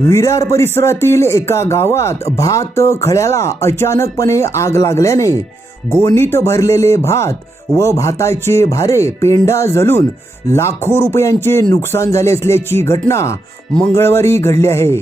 विरार परिसरातील एका गावात भात खळ्याला अचानकपणे आग लागल्याने गोणीत भरलेले भात व भाताचे भारे पेंडा जलून लाखो रुपयांचे नुकसान झाले असल्याची घटना मंगळवारी घडली आहे.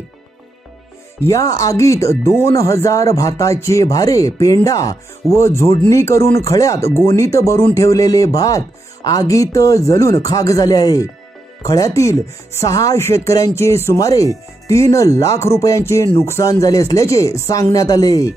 या आगीत दोन हजार भाताचे भारे पेंडा व झोडणी करून खळ्यात गोणीत भरून ठेवलेले भात आगीत जलून खाक झाले आहे. खळ्यातील सहा शेतकऱ्यांचे सुमारे तीन लाख रुपयांचे नुकसान झाले असल्याचे सांगण्यात आले.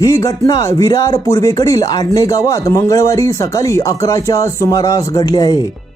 ही घटना विरार पूर्वेकडील आडणे गावात मंगळवारी सकाळी अकराच्या सुमारास घडली आहे.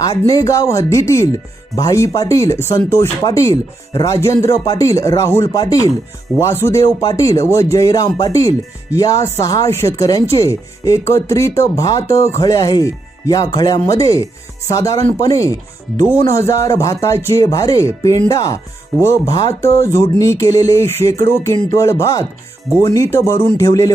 आडणे गाव हद्दीतील भाई पाटील संतोष पाटील राजेंद्र पाटील राहुल पाटील वासुदेव पाटील व जयराम पाटील या सहा शेतकऱ्यांचे एकत्रित भात खळे आहे. या खळ्यामध्ये साधारणपणे दोन हजार भाताचे भारे पेंडा व भात झोडणी केलेले शेकडो क्विंटल भात गोणीत भरून ठेवलेले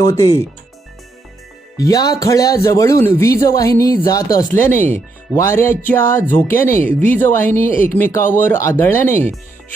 होते. या खळ्याजवळून वीजवाहिनी जात असल्याने वाऱ्याच्या झोक्याने वीजवाहिनी एकमेकावर आदळल्याने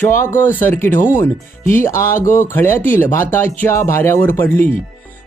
शॉक सर्किट होऊन ही आग खळ्यातील भाताच्या भाऱ्यावर पडली.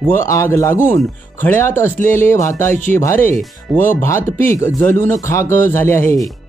व आग लागून खळ्यात असलेले भाताचे भारे व भात पीक जलून खाक झाले आहे.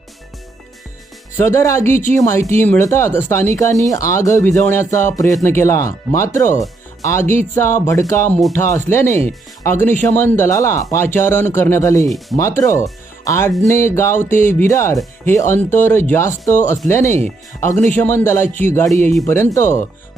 सदर आगीची माहिती मिळताच स्थानिकांनी आग विझवण्याचा प्रयत्न केला. मात्र आगीचा भडका मोठा असल्याने अग्निशमन दलाला पाचारण करण्यात आले. मात्र आडणे गाव ते विरार हे अंतर जास्त असल्याने अग्निशमन दलाची गाडी येईपर्यंत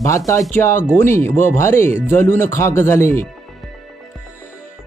भाताच्या गोणी व भारे जलून खाक झाले.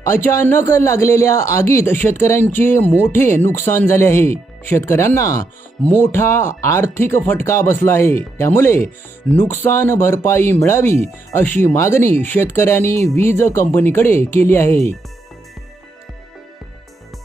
अचानक लागलेल्या आगीत शेतकऱ्यांचे मोठे नुकसान झाले आहे. शेतकऱ्यांना मोठा आर्थिक फटका बसला आहे. त्यामुळे नुकसान भरपाई मिळावी अशी मागणी शेतकऱ्यांनी वीज कंपनीकडे केली आहे.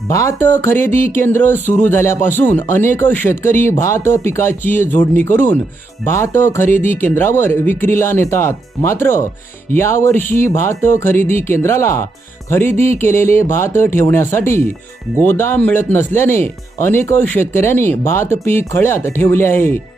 भात खरेदी केंद्र सुरू झाल्यापासून अनेक शेतकरी भात पिकाची जोडणी करून भात खरेदी केंद्रावर विक्रीला नेतात. मात्र यावर्षी भात खरेदी केंद्राला खरेदी केलेले भात ठेवण्यासाठी गोदाम मिळत नसल्याने अनेक शेतकऱ्यांनी भात पीक खळ्यात ठेवले आहे.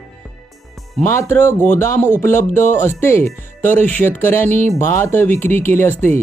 मात्र गोदाम उपलब्ध असते तर शेतकऱ्यांनी भात विक्री केली असते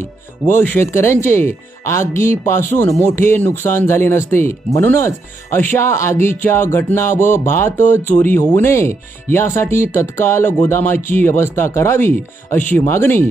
व शेतकऱ्यांचे आगीपासून मोठे नुकसान झाले नसते. म्हणूनच अशा आगीच्या घटना व भात चोरी होऊ नये यासाठी तत्काल गोदामाची व्यवस्था करावी अशी मागणी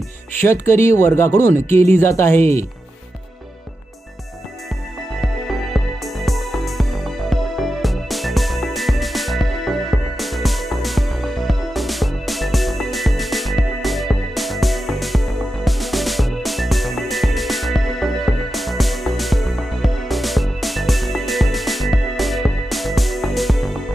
शेतकरी वर्गाकडून केली जात आहे.